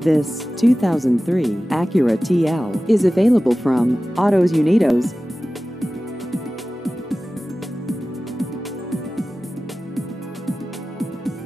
This 2003 Acura TL is available from Autos Unidos.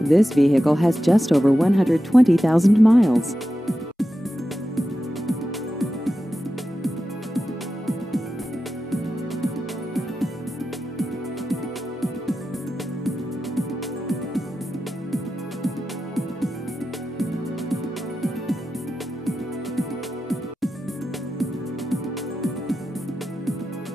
This vehicle has just over 120,000 miles.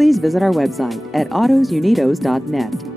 Please visit our website at autosunidos.net.